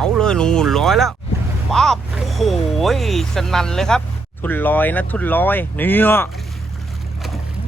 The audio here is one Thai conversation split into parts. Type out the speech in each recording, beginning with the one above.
าเลยนู่นร้อยแล้วป้าบโอ้โหสนั่นเลยครับ ทุนลอยนะทุนลอยเนี่ย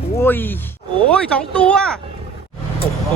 โอ้ยโอ้ยสองตัว โอ้โห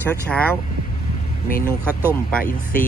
เช้าเช้าเมนูข้าวต้มปลาอินทรี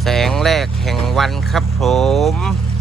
แสงแรกแห่งวันครับผม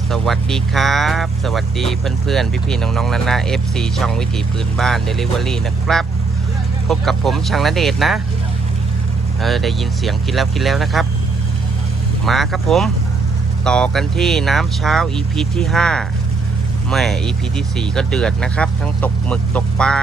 สวัสดีครับ สวัสดีเพื่อนๆ พี่ๆ น้องๆนานา FC ช่องวิถีพื้นบ้าน Delivery นะครับ พบกับผมช่างนเดชน์นะ เออได้ยินเสียงกินแล้วกินแล้วนะครับ มาครับผม ต่อกันที่น้ำเช้า EP ที่5แม่ EP ที่4ก็เดือดนะครับ ทั้งตกหมึกตกปลา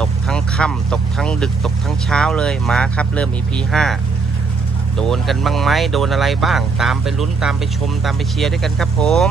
ตกทั้งค่ำตกทั้งดึกตกทั้งเช้าเลยมาครับ เริ่ม EP 5โดนกันบ้างไหมโดนอะไรบ้าง ตามไปลุ้นตามไปชมตามไปเชียร์ด้วยกันครับผม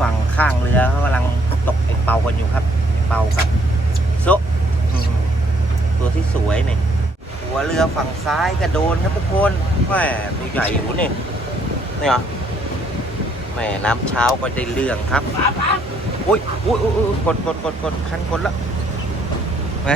ฝั่งข้างเรือเขากำลังตกไอเปากันอยู่ครับไอ้เปากับโซ ตัวที่สวยเนี่ยหัวเรือฝั่งซ้ายก็โดนครับทุกคนแหมตัวใหญ่อยู่นี่เนี่ยแหมน้ำเช้าก็ได้เรื่องครับอุ้ยอุ้ยอุ้ยอุ้ยกดกดกดกดคันกดละแหม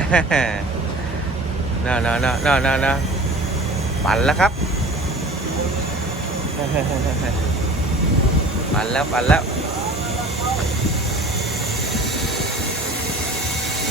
น่าน่าน่าน่าน่าน่าปั่นแล้วครับปั่นแล้วปั่นแล้ว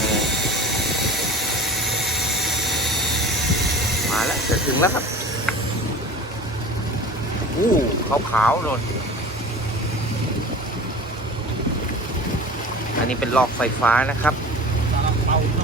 นี่มา แล้วครับอู้ขาวขาวเลยอันนี้เป็นหลอกไฟฟ้านะครับ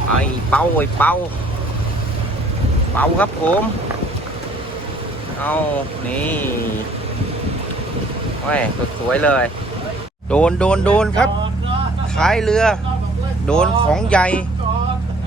ไอ้เป้าไอ้เป้าเป้าครับผมเอานี่แม่สวยเลย โดนโดนโดนครับท้ายเรือ โดนของใหญ่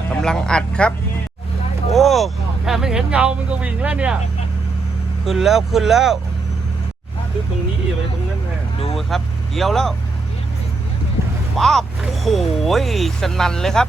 กำลังอัดครับ โอ้แค่ไม่เห็นเงา มันก็วิ่งแล้วเนี่ย ขึ้นแล้วขึ้นแล้วคือตรงนี้ไปตรงนั้นแหละดูครับเดียวแล้วป้าบโอ้โหสนั่นเลยครับ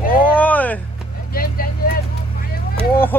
โอ้ยโอ้โห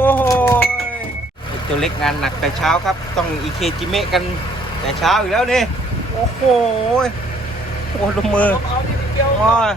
ไอ้ตัวเล็กงานหนักแต่เช้าครับ ต้องอีเคจิเมะกันแต่เช้าอีกแล้วนี่ โอ้โห โอ้ดูมือโอ้ย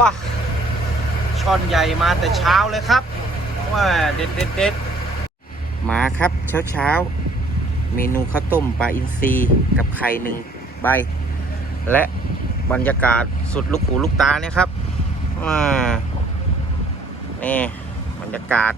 ว้า ช่อนใหญ่มาแต่เช้าเลยครับว้าเด็ดเด็ดเด็ดมาครับเช้าเช้าเมนูข้าวต้มปลาอินทรีกับไข่หนึ่งใบ และบรรยากาศสุดลูกหูลูกตาเนี่ยครับอ่านี่บรรยากาศ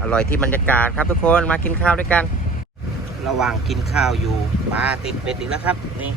อร่อยที่บรรยากาศครับทุกคนมากินข้าวด้วยกัน ระหว่างกินข้าวอยู่ปลาติดเบ็ดอีกแล้วครับ นี่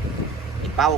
เป้า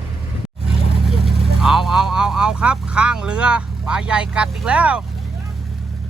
เอาเอาเอาเอาครับ ข้างเรือ ลาใหญ่กัดอีกแล้ว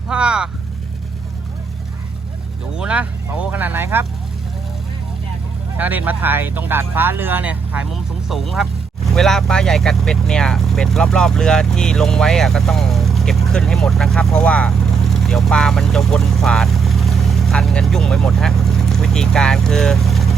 ฮ่าดูนะโตขนาดไหนครับถ้าเด่นมาถ่ายตรงดาดฟ้าเรือเนี่ยถ่ายมุมสูงๆครับ เวลาปลาใหญ่กัดเบ็ดเนี่ยเบ็ดรอบๆเรือที่ลงไว้อะก็ต้องเก็บขึ้นให้หมดนะครับ เพราะว่าเดี๋ยวปลามันจะวนฝาดพันกันยุ่งไปหมดฮะวิธีการคือ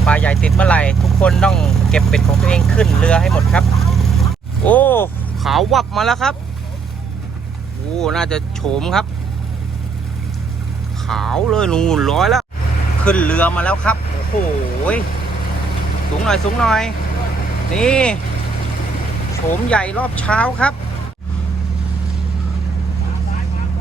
ปลาใหญ่ติดเมื่อไหร่ทุกคนต้องเก็บเบ็ดของตัวเองขึ้นเรือให้หมดครับ โอ้ขาววับมาแล้วครับ โอ้น่าจะโฉมครับ ขาวเลยนูนร้อยแล้ว ขึ้นเรือมาแล้วครับ โอ้โหยสูงหน่อยสูงหน่อย นี่โฉมใหญ่รอบเช้าครับ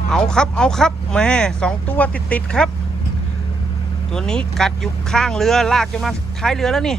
เอาครับเอาครับแม่สองตัวติดติดครับ ตัวนี้กัดอยู่ข้างเรือลากจะมาท้ายเรือแล้วนี่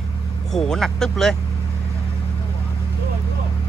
โหหนักตึ๊บเลย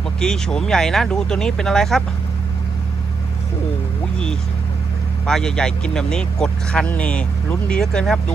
เมื่อกี้โฉมใหญ่นะ ดูตัวนี้เป็นอะไรครับโอ้โห ปลาใหญ่ๆกินแบบนี้กดคันนี่ลุ้นดีเหลือเกินครับดู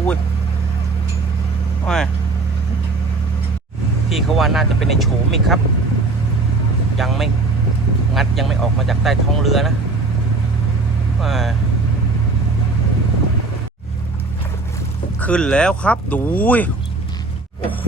โอ้ยพี่เขาว่าน่าจะเป็นในโฉมอีกครับ ยังไม่งัดยังไม่ออกมาจากใต้ท้องเรือนะอ่าขึ้นแล้วครับดูโอ้โห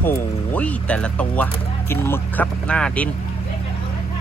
แต่ละตัว กินหมึกครับหน้าดิน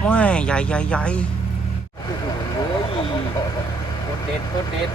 ว้ายใหญ่ใหญ่ใหญ่โอ้โหโคตรเด็ดโคตรเด็ด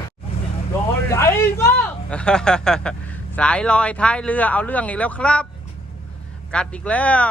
โดนใหญ่มากสายลอยท้ายเรือเอาเรื่องอีกแล้วครับ กัดอีกแล้ว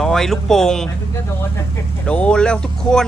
ลอยลูกโป่งถึงจะโดนโดนแล้วทุกคน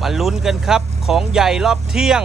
มาลุ้นกันครับ ของใหญ่รอบเที่ยง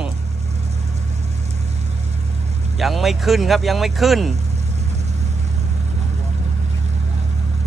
ยังไม่ขึ้นครับยังไม่ขึ้น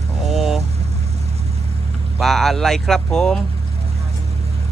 โอ้ปลาอะไรครับผม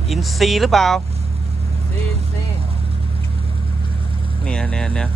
อินซีหรือเปล่า ซีซี เนี่ยเนี่ยเนี่ย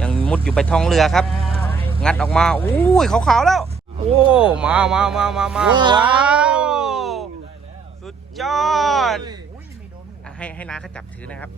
ยังมุดอยู่ไปท้องเรือครับ งัดออกมาอุ้ยขาวๆแล้ว โอ้มามามามามาว้าวสุดยอดอะให้ให้น้าเขาจับถือนะครับ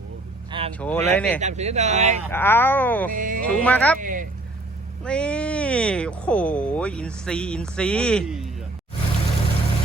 โชว์เลยเนี่ย จับถือหน่อยเอาชูมาครับ นี่โอ้โหอินซีอินซี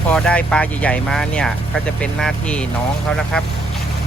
พอได้ปลาใหญ่ๆมาเนี่ย ก็จะเป็นหน้าที่น้องเขาแล้วครับ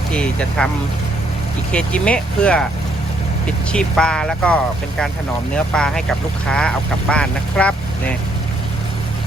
ที่จะทำ อิเคจิเมะเพื่อปิดชีพปลาแล้วก็เป็นการถนอมเนื้อปลาให้กับลูกค้าเอากลับบ้านนะครับเนี่ย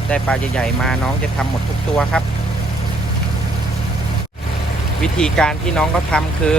ได้ปลาใหญ่ๆมาน้องจะทำหมดทุกตัวครับ วิธีการที่น้องเขาทำคือ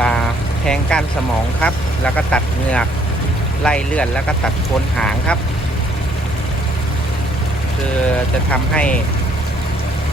อาแทงก้านสมองครับ แล้วก็ตัดเหงือกไล่เลือดแล้วก็ตัดโคนหางครับ คือจะทำให้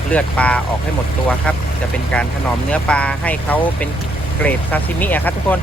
เลือดปลาออกให้หมดตัวครับ จะเป็นการถนอมเนื้อปลาให้เขาเป็น เกรดซาซิมิอะครับทุกคน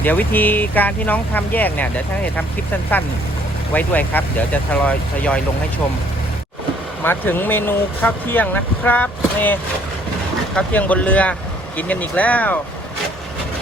เดี๋ยววิธีการที่น้องทำแยกเนี่ย เดี๋ยวฉันจะทำคลิปสั้น ๆ ไว้ด้วยครับ เดี๋ยวจะทยอยทยอยลงให้ชม มาถึงเมนูข้าวเที่ยงนะครับนี่ข้าวเที่ยงบนเรือกินกันอีกแล้ว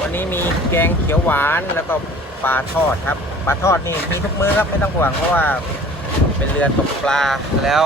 วันนี้มีแกงเขียวหวานแล้วก็ปลาทอดครับปลาทอดนี่มีทุกมื้อครับไม่ต้องห่วงเพราะว่าเป็นเรือตกปลาแล้ว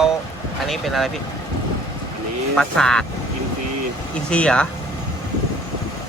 อันนี้เป็นอะไรพี่อันนี้ปลาสากกินซีอินทรีย์เหรอ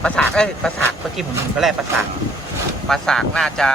ปลาสากเอ้ยปลาสากเมื่อกี้ผมเห็นก็แรกปลาสากปลาสากน่าจะ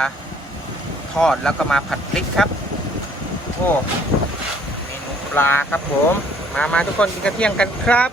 ทอดแล้วก็มาผัดพริกครับ โอ้เมนูปลาครับผม มามาทุกคนกินกระเที่ยงกันครับ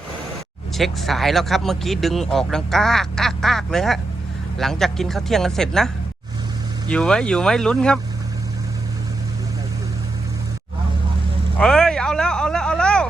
เช็คสายแล้วครับเมื่อกี้ดึงออกดังก้ากก้ากก้ากเลยฮะหลังจากกินข้าวเที่ยงกันเสร็จนะ อยู่ไหมอยู่ไหมลุ้นครับเอ้ยเอาแล้วเอาแล้วเอาแล้ว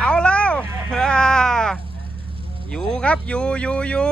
เอาแล้ว อยู่ครับอยู่อยู่อยู่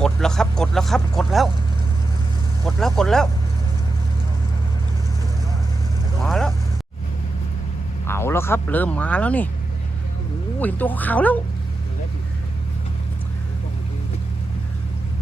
กดแล้วครับ กดแล้วครับ กดแล้ว กดแล้วกดแล้วมาแล้ว เอาแล้วครับ เริ่มมาแล้วนี่โอ้เห็นตัวขาวแล้ว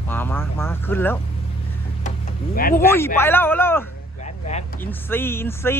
มามามาขึ้นแล้วโอ้ยไปแล้วไปแล้วอินซีอินซี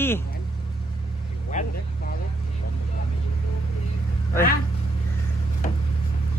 เฮ้ย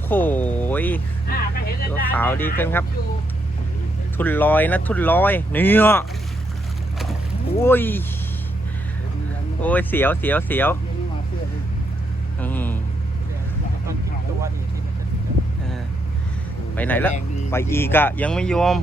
โอ้ยอ่าก็เห็นแล้วตัวขาวดีขึ้นครับ ทุนลอยนะ ทุนลอยเนี่ยโอ้ย โอ้ย เสียวเสียวเสียวอืมไปไหนแล้ว ไปอีกอะยังไม่ยอม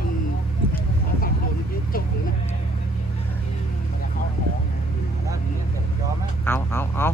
เอาเอาเอา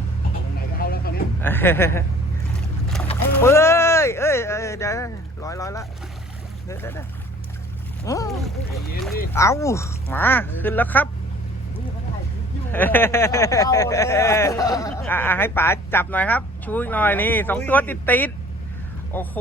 เ้ยเอ้ยเอ้ยเดี๋ยวลอยลอยละเดี๋ยวเดี๋ยวเดี๋ยวอื้อเอามาขึ้นแล้วครับอะอะให้ป๋าจับหน่อยครับ ชูอีกหน่อยนี่สองตัวติดติดโอ้โห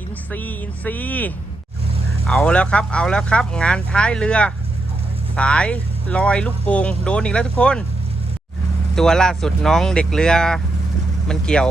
อินซีอินซีเอาแล้วครับ เอาแล้วครับ งานท้ายเรือ สายลอยลูกโป่งโดนอีกแล้วทุกคน ตัวล่าสุดน้องเด็กเรือ มันเกี่ยว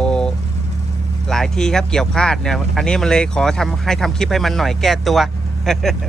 หลายทีครับเกี่ยวพลาดเนี่ย อันนี้มันเลยขอทำให้ทำคลิปให้มันหน่อยแก้ตัว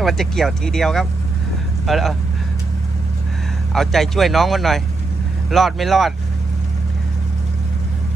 มันจะเกี่ยวทีเดียวครับ เอาเอาใจช่วยน้องมันหน่อย รอดไม่รอด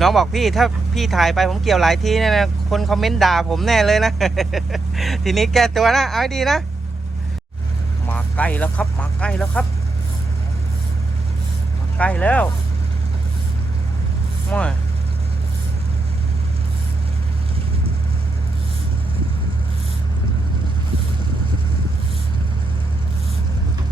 น้องบอกพี่ถ้าพี่ถ่ายไปผมเกี่ยวหลายทีเนี่ยนะคนคอมเมนต์ด่าผมแน่เลยนะ ทีนี้แก้ตัวนะ เอาดีนะ มาใกล้แล้วครับ มาใกล้แล้วครับ มาใกล้แล้วมา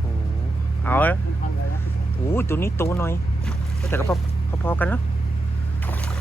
โอ้โหเอาแล้วโอ้ย ตัวนี้โตหน่อย แต่ก็พอพอๆกันแล้ว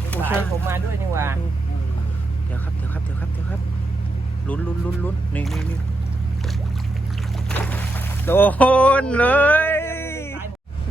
โอ้ใช่ผมมาด้วยนี่หว่า เดี๋ยวครับ เดี๋ยวครับ เดี๋ยวครับ เดี๋ยวครับ ลุ้นลุ้นลุ้นลุ้นนี่นี่นี่โดนเลย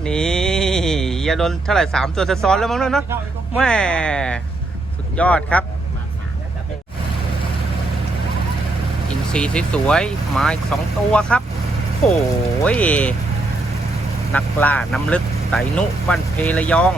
นี่อย่าโดนเท่าไหร่สามตัวซ้อนแล้วมั้งเนอะเนาะแม่สุดยอดครับ อินซีสวยๆมาอีกสองตัวครับ โอ้ย นักล่าน้ำลึกไตนุบ้านเพระยอง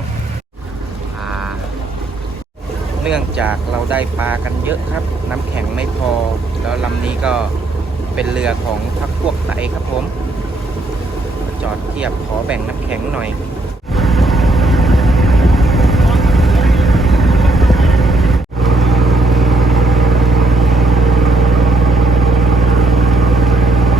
เนื่องจากเราได้ปลากันเยอะครับ น้ำแข็งไม่พอ แล้วลำนี้ก็เป็นเรือของพักพวกไตครับผม จอดเทียบขอแบ่งน้ำแข็งหน่อย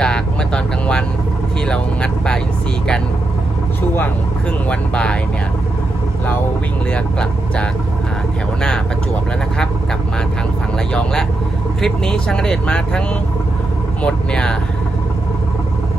จากเมื่อตอนกลางวันที่เรางัดปลาอินทรีกันช่วงครึ่งวันบ่ายเนี่ย เราวิ่งเรือกลับจากอ่าแถวหน้าประจวบแล้วนะครับ กลับมาทางฝั่งระยองและทริปนี้ช่างเดชมาทั้งหมดเนี่ย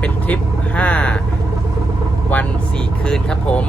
เป็นทริป 5 วัน 4 คืนครับผม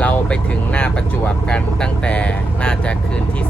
เราไปถึงหน้าประจวบกันตั้งแต่น่าจะคืนที่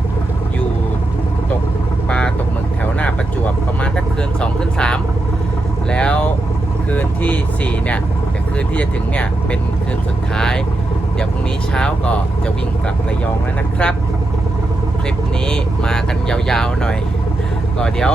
2 อยู่ตกปลาตกหมึกแถวหน้าประจวบประมาณสักคืน2คืน3 แล้วคืนที่ 4 เนี่ยคืนที่จะถึงเนี่ยเป็นคืนสุดท้าย เดี๋ยวพรุ่งนี้เช้าก็จะวิ่งกลับระยองแล้วนะครับ คลิปนี้มากันยาวๆหน่อย ก็เดี๋ยว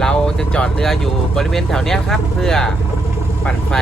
เราจะจอดเรืออยู่บริเวณแถวเนี้ยครับ เพื่อปั่นไฟ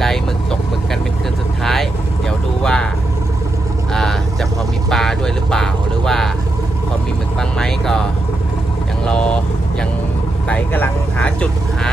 ไดหมึกตกหมึกกันเป็นคืนสุดท้าย เดี๋ยวดูว่าจะพอมีปลาด้วยหรือเปล่า หรือว่าพอมีหมึกบ้างไหมก็ยังรอยังไต่กำลังหาจุดหา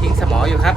ทิ้งสมออยู่ครับ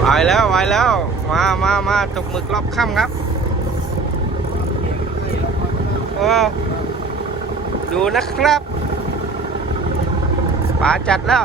ไปแล้วไปแล้ว มามามาตกหมึกรอบค่ำครับโอ้ ดูนะครับป๋าจัดแล้ว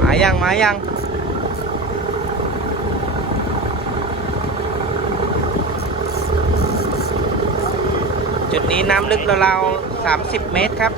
มายังมายังจุดนี้น้ำลึกราวๆ30เมตรครับ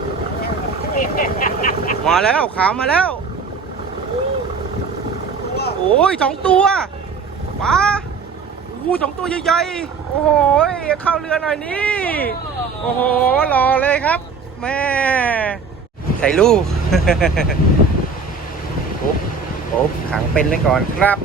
มาแล้วขาวมาแล้ว โอ้ยสองตัวปลาโอ้สองตัวใหญ่ๆ โอ้โห เข้าเรือหน่อยนี่ โอ้โหรอเลยครับ แม่ใส่ลูกปุ๊บปุ๊บขังเป็นไว้ก่อนครับ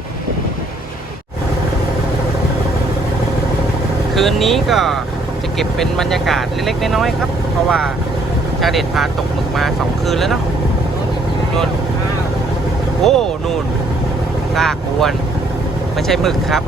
คืนนี้ก็จะเก็บเป็นบรรยากาศเล็กๆน้อยๆครับ เพราะว่าชาเด็ดพาตกหมึกมาสองคืนแล้วเนาะนู่นโอ้นู่นลากอวน ไม่ใช่หมึกครับ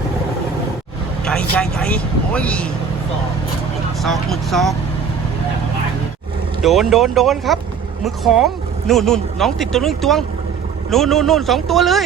ใหญ่ใหญ่ใหญ่โอ้ย ซอกหมึกซอก โดนโดนโดนครับหมึกหอมนู่นนู่นน้องติดตัวนู้นอีกตัวนู่นนู่นนู่นสองตัวเลย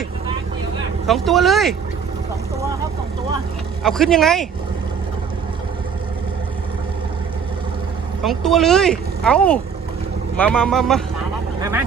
สองตัวเลยสองตัวครับสองตัว เอาขึ้นยังไงสองตัวเลย เอามามามามามาไหม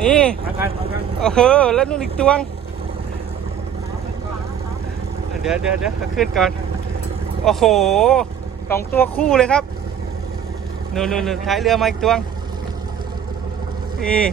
นี่มากันมากันเออแล้วนู่นอีกตัวงเดี๋ยวเดี๋ยวเดี๋ยวเอาขึ้นก่อน โอ้โห สองตัวคู่เลยครับนู่นนู่นนู่นท้ายเรือมาอีกตัวงนี่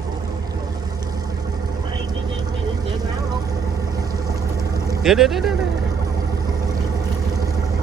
เดี๋ยวเดี๋ยวเดี๋ยวเดี๋ยวเด็ดเด็ด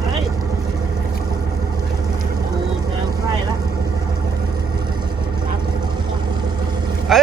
เฮ้ยโอ้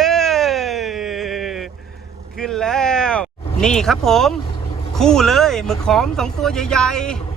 ขึ้นแล้ว นี่ครับผม คู่เลยหมึกหอมสองตัวใหญ่ ๆ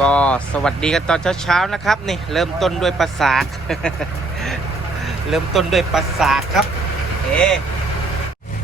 ก็สวัสดีกันตอนเช้าๆนะครับนี่เริ่มต้นด้วยปลาสาก เริ่มต้นด้วยปลาสากครับเอ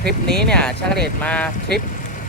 คลิปนี้เนี่ยช่างเดชมาทริป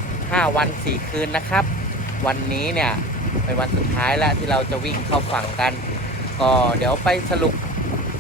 5 วัน 4 คืนนะครับ วันนี้เนี่ยเป็นวันสุดท้ายแล้วที่เราจะวิ่งเข้าฝั่งกัน ก็เดี๋ยวไปสรุป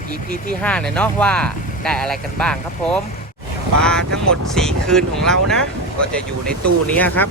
EP ที่5เลยเนาะว่าได้อะไรกันบ้างครับผมปลาทั้งหมด 4 คืนของเรานะ ก็จะอยู่ในตู้นี้ครับ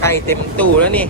ใกล้เต็มตู้แล้วนี่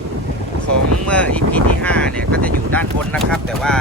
ของเมื่อ EP ที่5เนี่ยก็จะอยู่ด้านบนนะครับ แต่ว่า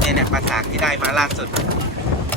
เนี่ยเนี่ยปลาสากที่ได้มาล่าสุด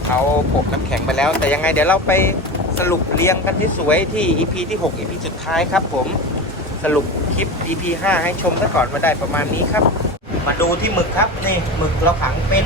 เขาปกน้ำแข็งไปแล้ว แต่ยังไงเดี๋ยวเราไปสรุปเรียงกันที่สวยที่ EP ที่ 6 EP สุดท้ายครับผมสรุปคลิป EP 5 ให้ชมซะก่อนว่าได้ประมาณนี้ครับ มาดูที่หมึกครับนี่หมึกเราขังเป็น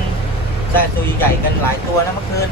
ได้ตัวใหญ่กันหลายตัวนะเมื่อคืน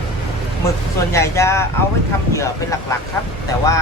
หมึกส่วนใหญ่จะเอาไว้ทำเหยื่อเป็นหลักๆครับ แต่ว่า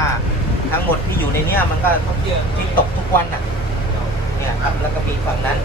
ทั้งหมดที่อยู่ในเนี้ยมันก็ที่ตกทุกวันอะ เนี่ยครับแล้วก็มีฝั่งนั้น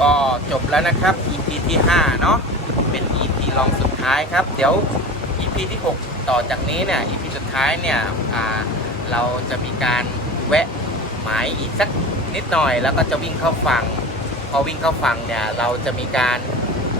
ก็จบแล้วนะครับ EP ที่5เนาะเป็น EP รองสุดท้ายครับ เดี๋ยว EP ที่ 6 ต่อจากนี้เนี่ย EP สุดท้ายเนี่ยเราจะมีการแวะหมายอีกสักนิดหน่อย แล้วก็จะวิ่งเข้าฝั่งพอวิ่งเข้าฝั่งเนี่ยเราจะมีการ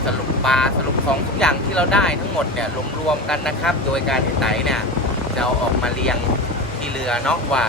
สรุปปลาสรุปของทุกอย่างที่เราได้ทั้งหมดเนี่ยรวมๆกันนะครับ โดยการไต่เนี่ยจะเอาออกมาเรียงที่เรือเนาะว่า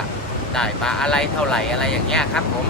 ได้ปลาอะไรเท่าไหร่อะไรอย่างเงี้ยครับผม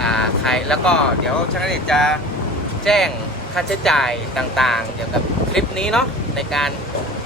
อ่าใครแล้วก็เดี๋ยวช่างเด็กจะแจ้งค่าใช้จ่ายต่างๆ เกี่ยวกับคลิปนี้เนาะในการ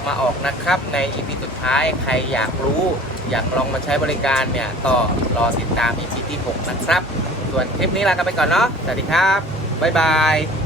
มาออกนะครับใน EP สุดท้ายใครอยากรู้ อยากลองมาใช้บริการเนี่ยต่อรอติดตาม EP ที่ 6 นะครับ ส่วนคลิปนี้ลากันไปก่อนเนาะสวัสดีครับ บ๊ายบาย